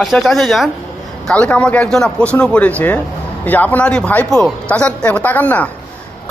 আচ্ছা চাচা যান। কালকে আমাকে একজন প্রশ্ন করেছে যে, আপনারই ভাইপো? চাচা তাকান না।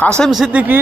কাসেম সিদ্দিকি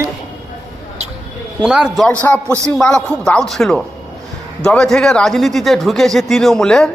ওনার জলসা পশ্চিমবাংলা খুব দাও ছিল। যবে থেকে রাজনীতিতে ঢুকেছে তৃণমূলের,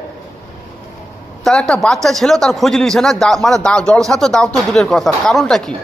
তার একটা বাচ্চা ছিল, তার খোঁজ নিয়েছে না মানে জলসা তো দাও তো দূরের কথা। কারণটা কি?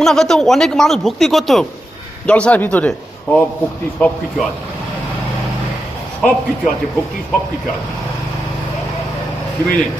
ওনাকে তো অনেক মানুষ ভক্তি করতো জলসার ভিতরে। সব ভক্তি সব কিছু আছে। সব কিছু আছে, ভক্তি সব কিছু আছে। কি বুঝলেন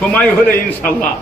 সময় হলে ইনশাল্লাহ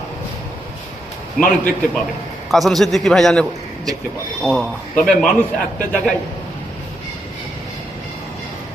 মানুষ দেখতে পাবে। কাসেম সিদ্দিকি ভাই জানে দেখতে পাবে। ও। তবে মানুষ একটা জায়গায়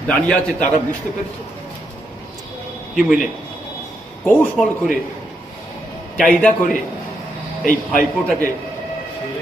দাঁড়িয়ে আছে তারা বুঝতে পেরেছে। কি বুঝলেন কৌশল করে চাহিদা করে এই ভাইপোটাকে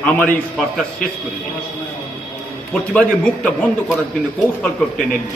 আমার এই সরকার শেষ করে দিল। প্রতিবাদী মুখটা বন্ধ করার জন্য কৌশল করে টেনে নিল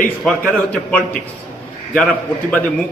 এই সরকারে হচ্ছে পলিটিক্স। যারা প্রতিবাদে মুখ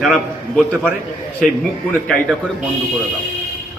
যারা বলতে পারে সেই মুখগুলো কায়দা করে বন্ধ করে দাও।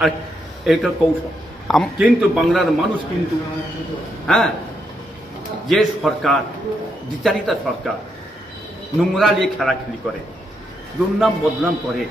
আর এটা কৌশল। কিন্তু বাংলার মানুষ কিন্তু হ্যাঁ যে সরকার বিচারিতা সরকার নোংরা নিয়ে খেলাখেলি করে দুর্নাম বদনাম করে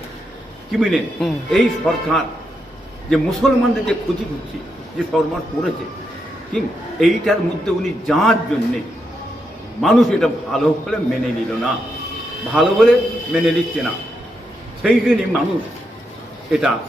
কি মিলেন এই সরকার যে মুসলমানদের যে ক্ষতি করছে যে সর্বনাশ করেছে ঠিক এইটার মধ্যে উনি যাওয়ার জন্যে মানুষ এটা ভালো বলে মেনে নিল না। ভালো বলে মেনে নিচ্ছে না। সেই জন্যই মানুষ এটা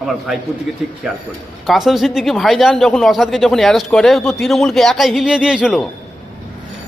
আমার ভাইপুর দিকে ঠিক খেয়াল করে। কাসেম সিদ্দিকি ভাইজান যখন অসাদকে যখন অ্যারেস্ট করে তো তৃণমূলকে একাই হিলিয়ে দিয়েছিল।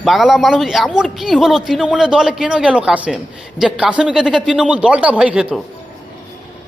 বাংলা মানুষ এমন কি হলো? তৃণমূলের দলে কেন গেল কাসেম? যে কাসেমকে থেকে তৃণমূল দলটা ভয় খেত।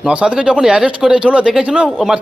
নসাদকে যখন অ্যারেস্ট করেছিল দেখেছিল আমার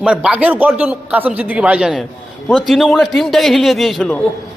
মানে বাঘের গর্জন কাসেম সিদ্দিকি ভাইজানের পুরো তৃণমূলের টিমটাকে হিলিয়ে দিয়েছিল।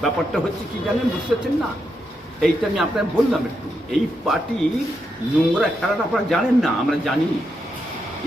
ব্যাপারটা হচ্ছে কি জানেন? বুঝতে পারছেন না? এইটা আমি আপনার বললাম একটু। এই পার্টি নোংরা খেলাটা আপনারা জানেন না আমরা জানি।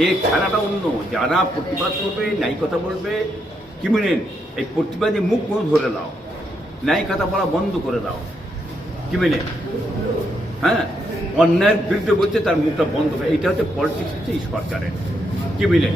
এই খেলাটা অন্য যারা প্রতিবাদ করবে ন্যায় কথা বলবে কি বলেন? এই প্রতিবাদী মুখগুলো ধরে দাও। ন্যায় কথা বলা বন্ধ করে দাও। কি বলেন? হ্যাঁ? অন্যায়ের বিরুদ্ধে বলছে তার মুখটা বন্ধ করে। এইটা হচ্ছে পলিটিক্স হচ্ছে এই সরকারের। কি বুঝলেন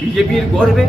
বিজেপির গর্বে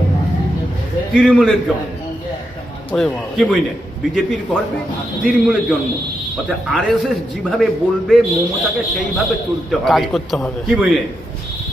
তৃণমূলের বাবা। কি বুঝলেন বিজেপির গর্বে তৃণমূলের জন্ম। অর্থাৎ আর এস এস যেভাবে বলবে মমতাকে সেইভাবে চলতে হবে। কাজ করতে হবে। কি বুঝলেন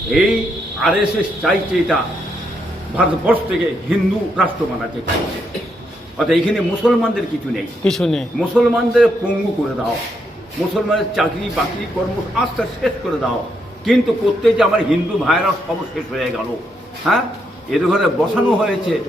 এই আর এস এস চাইছে এটা ভারতবর্ষ থেকে হিন্দু রাষ্ট্র বানাতে চাইছে। অর্থাৎ এখানে মুসলমানদের কিছু নেই। কিছু নেই। মুসলমানদের পঙ্গু করে দাও। মুসলমানের চাকরি বাকরি কর্ম আস্তে শেষ করে দাও। কিন্তু করতে যে আমার হিন্দু ভাইরা সব শেষ হয়ে গেল। হ্যাঁ? এদের ঘরে বসানো হয়েছে।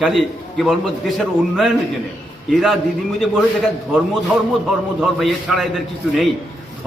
খালি কি বলব দেশের উন্নয়নের জন্য। এরা দিদিমুদি বলে দেখে ধর্ম ধর্ম ধর্ম ধর্ম এছাড়া এদের কিছু নেই।